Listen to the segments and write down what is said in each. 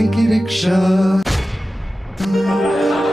थाने की रिक्शा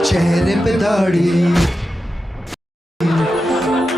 चेहरे पे दाढ़ी.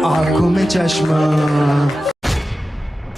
आंखों में चश्मा.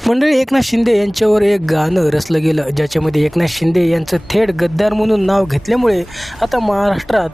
मंडळी एकनाथ शिंदे यांच्यावर एक गाणं रचलं गेलं ज्याच्यामध्ये एकनाथ शिंदे यांचं थेट गद्दार म्हणून नाव घेतल्यामुळे आता महाराष्ट्रात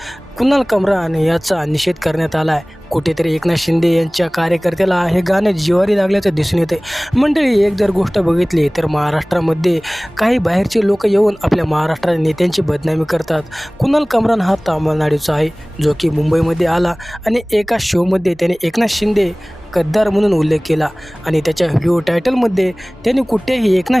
कुणाल कमरान याचा निषेध करण्यात आला आहे. कुठेतरी एकनाथ शिंदे यांच्या कार्यकर्त्याला हे गाणं जिवारी लागल्याचं दिसून येते मंडळी एक जर गोष्ट बघितली तर महाराष्ट्रामध्ये काही बाहेरचे लोक येऊन आपल्या महाराष्ट्रात नेत्यांची बदनामी करतात. कुणाल कमरान हा तामिळनाडूचा आहे जो की मुंबईमध्ये आला आणि एका शोमध्ये त्याने एकनाथ शिंदे गद्दार म्हणून उल्लेख केला आणि त्याच्या व्हिडिओ टायटलमध्ये त्यांनी कुठेही एकनाथ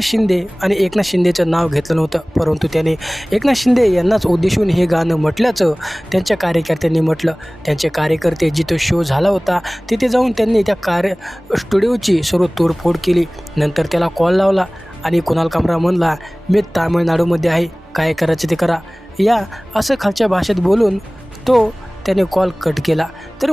शिंदे आणि एकनाथ शिंदेचं नाव घेतलं नव्हतं. परंतु त्याने एकनाथ शिंदे यांनाच उद्देशून हे गाणं म्हटल्याचं त्यांच्या कार्यकर्त्यांनी म्हटलं. त्यांचे कार्यकर्ते जिथं शो झाला होता तिथे जाऊन त्यांनी त्या कार्य स्टुडिओची सर्व तोडफोड केली. नंतर त्याला कॉल लावला आणि कुणाल कामरा म्हणला मी तामिळनाडूमध्ये आहे काय करायचं ते करा. या असं खालच्या भाषेत बोलून तो त्याने कॉल कट केला. तर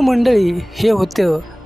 मंडळी हे होतं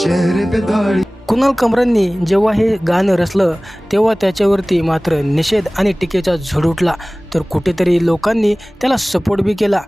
चेहरे पे दाढ़ी। कुणाल कमरांनी जेव्हा हे गाणं रचलं तेव्हा त्याच्यावरती मात्र निषेध आणि टीकेचा झड उठला. तर कुठेतरी लोकांनी त्याला सपोर्ट बी केला.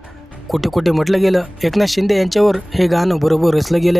कुठे कुठे म्हटलं गेलं एकनाथ शिंदे यांच्यावर हे गाणं बरोबर रचलं गेलं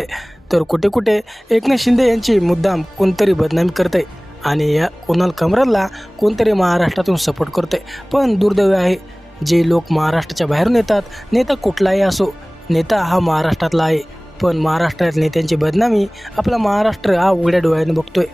तर कुठे कुठे एकनाथ शिंदे यांची मुद्दाम कोणतरी बदनामी करते आणि या कुणाल कमराला कोणतरी महाराष्ट्रातून सपोर्ट करते आहे पण दुर्दैव आहे जे लोक महाराष्ट्राच्या बाहेरून येतात नेता कुठलाही असो नेता हा महाराष्ट्रातला आहे. पण महाराष्ट्रात नेत्यांची बदनामी आपला महाराष्ट्र हा उघड्या डोळ्याने बघतोय.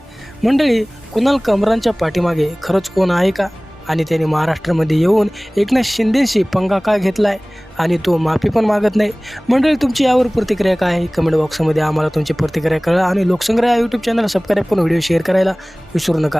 मंडळी कुणाल कमरांच्या पाठीमागे खरंच कोण आहे का? आणि त्याने महाराष्ट्रामध्ये येऊन एकनाथ शिंदेशी पंगा का घेतला आहे आणि तो माफी पण मागत नाही. मंडळी तुमची यावर प्रतिक्रिया काय आहे? कमेंट बॉक्समध्ये आम्हाला तुमची प्रतिक्रिया कळा आणि लोकसंग्रह या यूट्यूब चॅनल सबस्क्राईब करून व्हिडिओ शेअर करायला विसरू नका.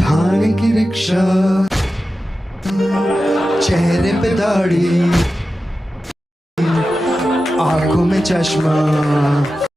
थाने की रिक्षा चेहरे पे दाढ़ी. आंखों में चश्मा